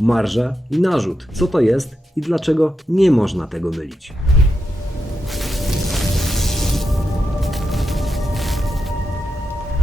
Marża i narzut. Co to jest i dlaczego nie można tego mylić?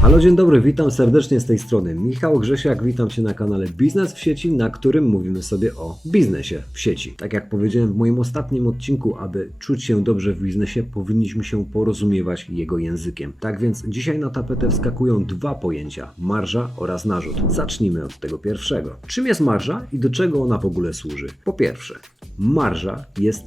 Halo, dzień dobry, witam serdecznie z tej strony. Michał Grzesiak, witam Cię na kanale Biznes w sieci, na którym mówimy sobie o biznesie w sieci. Tak jak powiedziałem w moim ostatnim odcinku, aby czuć się dobrze w biznesie, powinniśmy się porozumiewać jego językiem. Tak więc dzisiaj na tapetę wskakują dwa pojęcia: marża oraz narzut. Zacznijmy od tego pierwszego. Czym jest marża i do czego ona w ogóle służy? Po pierwsze, marża jest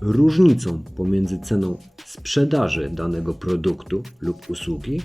różnicą pomiędzy ceną sprzedaży danego produktu lub usługi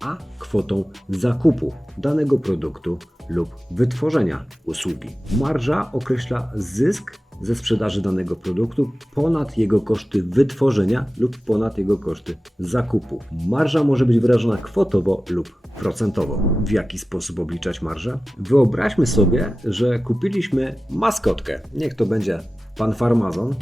a kwotą zakupu danego produktu lub wytworzenia usługi. Marża określa zysk ze sprzedaży danego produktu ponad jego koszty wytworzenia lub ponad jego koszty zakupu. Marża może być wyrażona kwotowo lub procentowo. W jaki sposób obliczać marżę? Wyobraźmy sobie, że kupiliśmy maskotkę. Niech to będzie Pan Farmazon,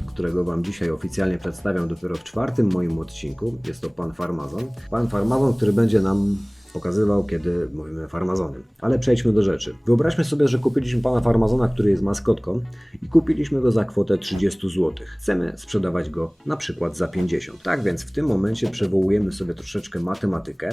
którego Wam dzisiaj oficjalnie przedstawiam dopiero w czwartym moim odcinku. Jest to Pan Farmazon. Pan Farmazon, który będzie nam pokazywał, kiedy mówimy farmazonem. Ale przejdźmy do rzeczy. Wyobraźmy sobie, że kupiliśmy pana farmazona, który jest maskotką i kupiliśmy go za kwotę 30 zł. Chcemy sprzedawać go na przykład za 50. Tak więc w tym momencie przywołujemy sobie troszeczkę matematykę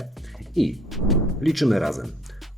i liczymy razem.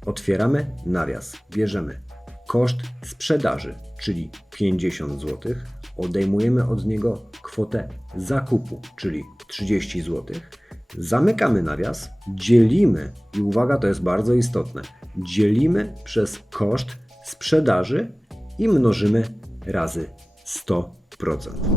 Otwieramy nawias, bierzemy koszt sprzedaży, czyli 50 zł, odejmujemy od niego kwotę zakupu, czyli 30 zł, zamykamy nawias, dzielimy, i uwaga, to jest bardzo istotne, dzielimy przez koszt sprzedaży i mnożymy razy 100%.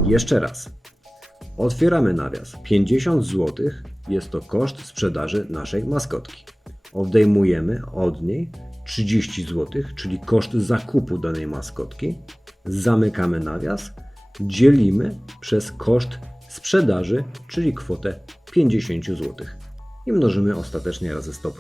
Jeszcze raz. Otwieramy nawias. 50 zł jest to koszt sprzedaży naszej maskotki. Odejmujemy od niej 30 zł, czyli koszt zakupu danej maskotki. Zamykamy nawias, dzielimy przez koszt sprzedaży, czyli kwotę 50 zł. I mnożymy ostatecznie razy 100%.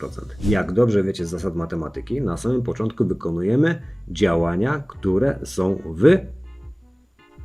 Jak dobrze wiecie z zasad matematyki, na samym początku wykonujemy działania, które są w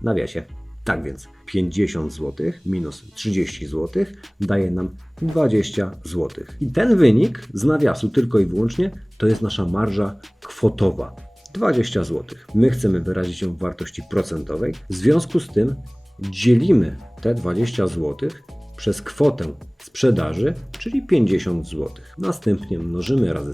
nawiasie. Tak więc 50 zł minus 30 zł daje nam 20 zł. I ten wynik z nawiasu tylko i wyłącznie to jest nasza marża kwotowa. 20 zł. My chcemy wyrazić ją w wartości procentowej. W związku z tym dzielimy te 20 zł przez kwotę sprzedaży, czyli 50 zł. Następnie mnożymy razy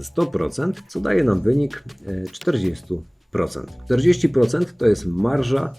100%, co daje nam wynik e, 40%. 40% to jest marża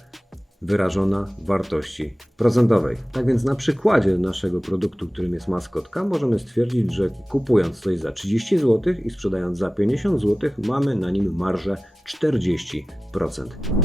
wyrażona wartości procentowej. Tak więc na przykładzie naszego produktu, którym jest maskotka, możemy stwierdzić, że kupując coś za 30 zł i sprzedając za 50 zł, mamy na nim marżę 40%.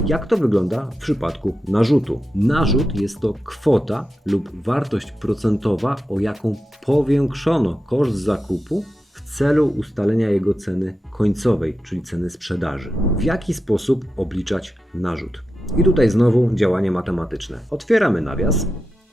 Jak to wygląda w przypadku narzutu? Narzut jest to kwota lub wartość procentowa, o jaką powiększono koszt zakupu w celu ustalenia jego ceny końcowej, czyli ceny sprzedaży. W jaki sposób obliczać narzut? I tutaj znowu działanie matematyczne. Otwieramy nawias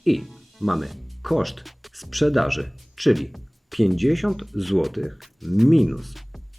i mamy koszt sprzedaży, czyli 50 zł minus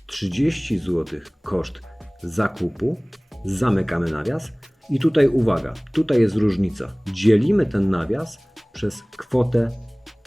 30 zł koszt zakupu. Zamykamy nawias i tutaj uwaga, tutaj jest różnica. Dzielimy ten nawias przez kwotę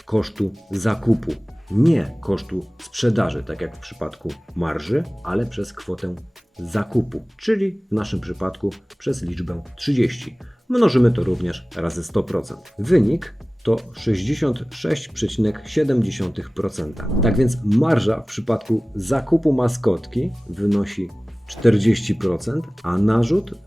kosztu zakupu. Nie kosztu sprzedaży, tak jak w przypadku marży, ale przez kwotę zakupu, czyli w naszym przypadku przez liczbę 30. Mnożymy to również razy 100%. Wynik to 66,7%. Tak więc marża w przypadku zakupu maskotki wynosi 40%, a narzut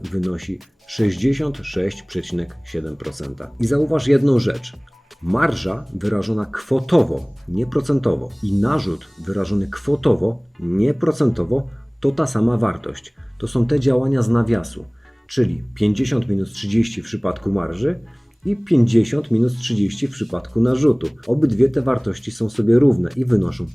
wynosi 66,7%. I zauważ jedną rzecz. Marża wyrażona kwotowo, nie procentowo i narzut wyrażony kwotowo, nie procentowo to ta sama wartość. To są te działania z nawiasu, czyli 50 minus 30 w przypadku marży i 50 minus 30 w przypadku narzutu. Obydwie te wartości są sobie równe i wynoszą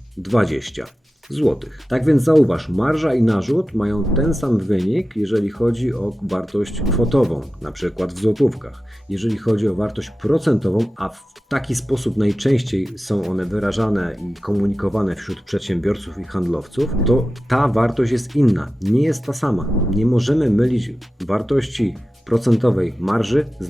20 złotych. Tak więc zauważ, marża i narzut mają ten sam wynik, jeżeli chodzi o wartość kwotową, na przykład w złotówkach. Jeżeli chodzi o wartość procentową, a w taki sposób najczęściej są one wyrażane i komunikowane wśród przedsiębiorców i handlowców, to ta wartość jest inna, nie jest ta sama. Nie możemy mylić wartości procentowej marży z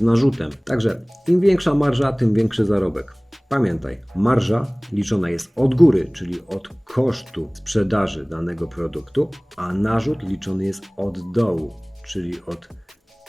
narzutem. Także im większa marża, tym większy zarobek. Pamiętaj, marża liczona jest od góry, czyli od kosztu sprzedaży danego produktu, a narzut liczony jest od dołu, czyli od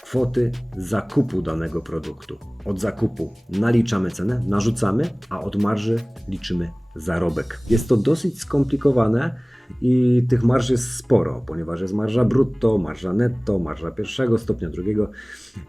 kwoty zakupu danego produktu. Od zakupu naliczamy cenę, narzucamy, a od marży liczymy zarobek. Jest to dosyć skomplikowane i tych marż jest sporo, ponieważ jest marża brutto, marża netto, marża pierwszego stopnia, drugiego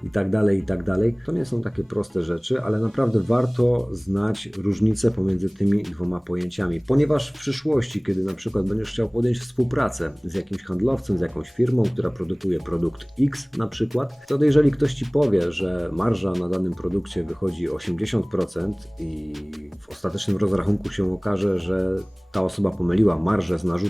i tak dalej, i tak dalej. To nie są takie proste rzeczy, ale naprawdę warto znać różnicę pomiędzy tymi dwoma pojęciami, ponieważ w przyszłości, kiedy na przykład będziesz chciał podjąć współpracę z jakimś handlowcem, z jakąś firmą, która produkuje produkt X na przykład, to jeżeli ktoś Ci powie, że marża na danym produkcie wychodzi 80% i w ostatecznym rozrachunku się okaże, że ta osoba pomyliła marżę z narzutem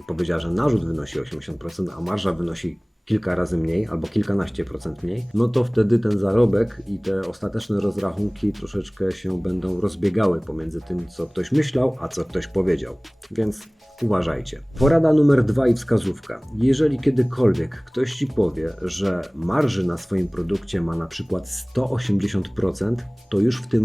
i powiedziała, że narzut wynosi 80%, a marża wynosi kilka razy mniej albo kilkanaście procent mniej, no to wtedy ten zarobek i te ostateczne rozrachunki troszeczkę się będą rozbiegały pomiędzy tym, co ktoś myślał, a co ktoś powiedział. Więc uważajcie. Porada numer dwa i wskazówka. Jeżeli kiedykolwiek ktoś Ci powie, że marży na swoim produkcie ma na przykład 180%, to już w tym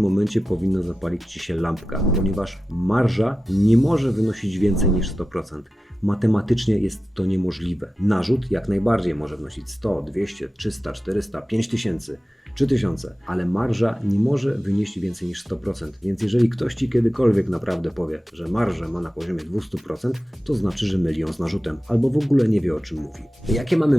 momencie powinno zapalić Ci się lampka, ponieważ marża nie może wynosić więcej niż 100%. Matematycznie jest to niemożliwe. Narzut jak najbardziej może wnosić 100, 200, 300, 400, 5000, 3000, ale marża nie może wynieść więcej niż 100%. Więc jeżeli ktoś Ci kiedykolwiek naprawdę powie, że marżę ma na poziomie 200%, to znaczy, że myli ją z narzutem albo w ogóle nie wie o czym mówi. Jakie mamy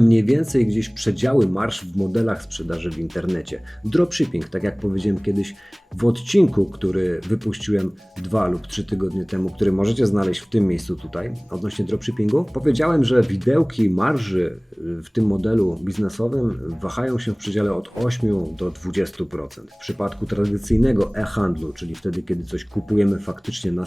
mniej więcej gdzieś przedziały marsz w modelach sprzedaży w internecie? Dropshipping, tak jak powiedziałem kiedyś w odcinku, który wypuściłem dwa lub trzy tygodnie temu, który możecie znaleźć w tym miejscu tutaj, odnośnie dropshippingu, powiedziałem, że widełki marży w tym modelu biznesowym wahają się w przedziale od 8 do 20%. W przypadku tradycyjnego e-handlu, czyli wtedy, kiedy coś kupujemy faktycznie na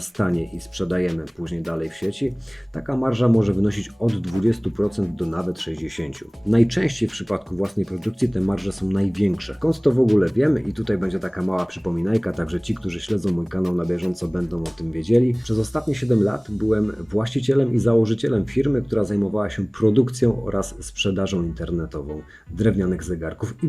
stanie i sprzedajemy później dalej w sieci, taka marża może wynosić od 20% do nawet 60%. Najczęściej w przypadku własnej produkcji te marże są największe. Skąd to w ogóle wiemy? I tutaj będzie taka mała przypominajka, także ci, którzy śledzą mój kanał na bieżąco będą o tym wiedzieli. Przez ostatnie 7 lat byłem właścicielem i założycielem firmy, która zajmowała się produkcją oraz sprzedażą internetową drewnianych zegarków i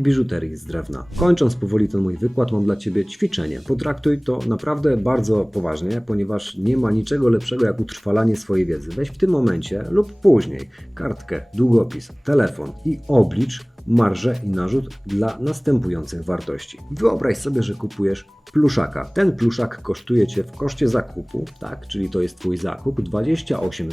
biżuterii z drewna. Kończąc powoli ten mój wykład, mam dla Ciebie ćwiczenie. Potraktuj to naprawdę bardzo poważnie, ponieważ nie ma niczego lepszego jak utrwalanie swojej wiedzy. Weź w tym momencie lub później kartkę, długopis, telefon i oblicz marżę i narzut dla następujących wartości. Wyobraź sobie, że kupujesz pluszaka. Ten pluszak kosztuje Cię w koszcie zakupu, tak, czyli to jest Twój zakup, 28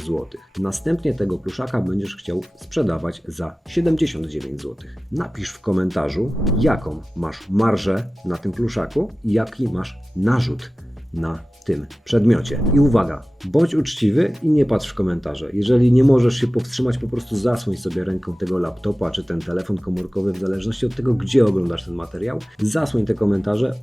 zł. Następnie tego pluszaka będziesz chciał sprzedawać za 79 zł. Napisz w komentarzu, jaką masz marżę na tym pluszaku i jaki masz narzut na tym przedmiocie. I uwaga, bądź uczciwy i nie patrz w komentarze. Jeżeli nie możesz się powstrzymać, po prostu zasłoń sobie ręką tego laptopa czy ten telefon komórkowy, w zależności od tego, gdzie oglądasz ten materiał. Zasłoń te komentarze,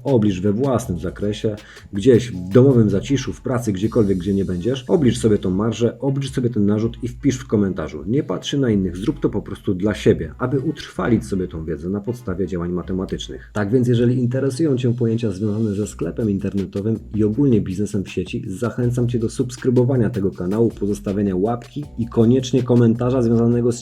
oblicz we własnym zakresie, gdzieś w domowym zaciszu, w pracy, gdziekolwiek, gdzie nie będziesz. Oblicz sobie tą marżę, oblicz sobie ten narzut i wpisz w komentarzu. Nie patrz na innych, zrób to po prostu dla siebie, aby utrwalić sobie tą wiedzę na podstawie działań matematycznych. Tak więc, jeżeli interesują Cię pojęcia związane ze sklepem internetowym ogólnie biznesem w sieci, zachęcam Cię do subskrybowania tego kanału, pozostawienia łapki i koniecznie komentarza związanego z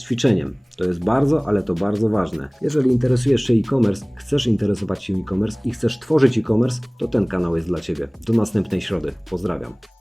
ćwiczeniem. To jest bardzo, ale to bardzo ważne. Jeżeli interesujesz się e-commerce, chcesz interesować się e-commerce i chcesz tworzyć e-commerce, to ten kanał jest dla Ciebie. Do następnej środy. Pozdrawiam.